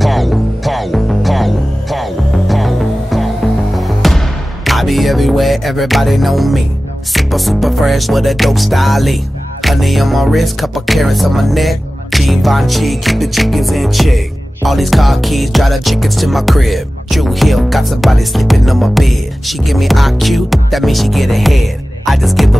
power, power, power, power, power. I be everywhere, everybody know me. Super, super fresh with a dope style. Honey on my wrist, couple carats on my neck. Givenchy, keep the chickens in check. All these car keys, drive the chickens to my crib. Drew Hill, got somebody sleeping on my bed. She give me IQ, that means she get ahead. I just give a,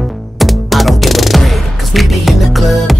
I don't give a bread. Cause we be in the club,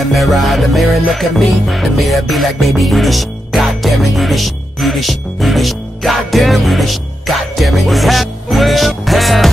the mirror, the mirror look at me. The mirror be like, baby, you the sh. Goddamn it, you the sh. You the sh. You the sh. Goddamn it, you the sh. Goddamn it, you the sh. You the sh. What's up?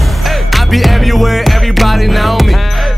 I be everywhere, everybody know me.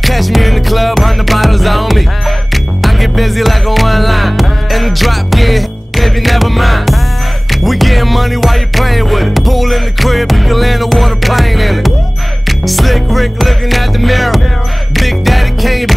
Catch me in the club, hundred bottles on me. I get busy like a one line. In the drop, getting baby, never mind. We getting money while you playing with it. Pool in the crib, you can land a water plane in it. Slick Rick looking at the mirror. Big Daddy Shakira.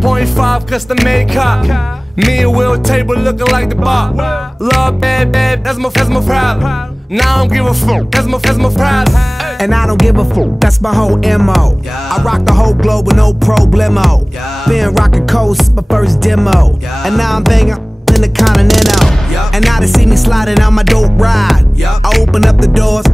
1.5 custom made cop. Me and Will table looking like the bar. Love bad, bad, that's my, that's my problem. Now I don't give a fuck, that's my, that's my problem. And I don't give a fuck, that's my whole MO. I rock the whole globe with no problemo. Been rocking coast, my first demo. And now I'm banging in the Continental. And now they see me sliding out my dope ride. I open up the doors,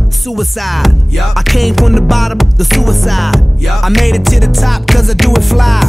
suicide. I came from the bottom, the suicide. I made it to the top cause I do it fly.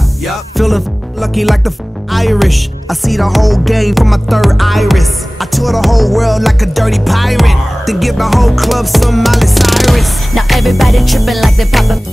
Feeling lucky like the Irish. I see the whole game from my third iris. I tour the whole world like a dirty pirate. Then give the whole club some Miley Cyrus. Now everybody tripping like they poppin'.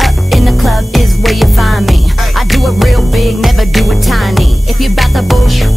Up in the club is where you find me. I do it real big, never do it tiny. If you bout the bullshit,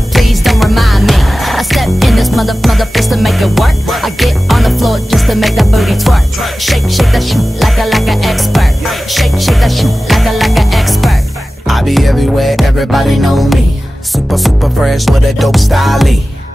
mother mother to make it work. I get on the floor just to make that booty twerk. Shake, shake that shit like a like an expert. Shake, shake that shit like a like an expert. I be everywhere, everybody know me. Super, super fresh with a dope style.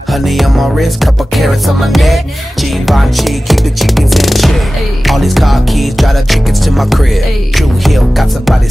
Honey on my wrist, couple carats on my neck. Givenchy, keep the chickens in check. All these car keys, drive the chickens to my crib. Drew Hill, got somebody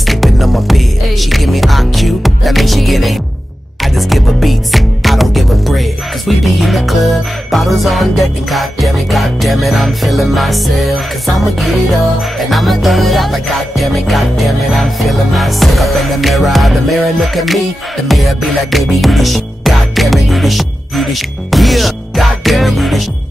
bottles on deck, and goddamn it, goddamn it, I'm feeling myself. Cause I'ma get it up and I'ma throw it out like goddamn it, goddamn it, I'm feeling myself. Up in the mirror, the mirror look at me. The mirror be like, baby, you the shit. Goddamn it, you the shit. You the shit. Yeah. Goddamn it, you the shit.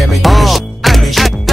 It, you the shit. You the shit.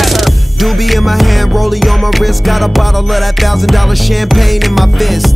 Doobie in my hand, rollie on my wrist. Got a bottle of that thousand dollar champagne in my fist.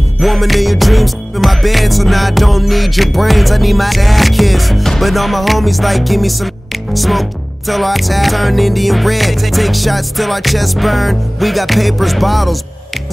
Woman in your dreams in my bed, so now I don't need your brains. I need my ass kiss. But all my homies like, give me some smoke. Till our tab turn Indian red. Take shots till our chest burn. We got papers, bottles.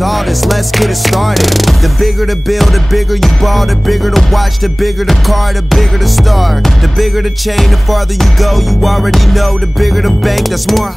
All this, let's get it started. The bigger the bill, the bigger you ball, the bigger the watch, the bigger the car, the bigger the star. The bigger the chain, the farther you go, you already know. The bigger the bank, that's more.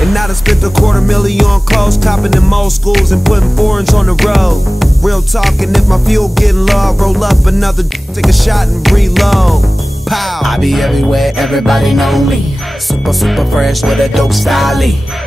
And to spent a quarter million on clothes, copping in most schools and putting foreigns on the road. Real talking, if my fuel getting low, roll up another, take a shot and reload. Pow. I be everywhere, everybody know me. Super, super fresh with a dope style.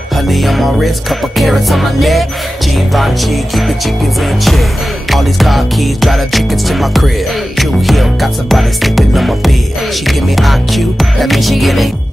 Honey on my wrist, couple carats on my neck. Givenchy, keep the chickens in check. All these car keys, drive the chickens to my crib. Drew Hill, got somebody sleeping on my bed. She give me IQ, that means she get it.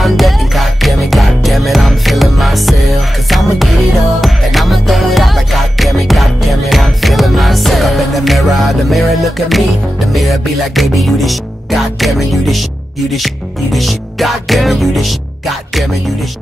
On deck, and goddamn it, it, I'm feeling myself. Cause I'ma get it all, and I'ma throw it out like goddamn it, goddamn it, I'm feeling myself. Look up in the mirror, the mirror look at me. The mirror be like, baby, you this shit. Goddamn it, you this. You this shit. God damn it you this shit. Goddamn it, you this.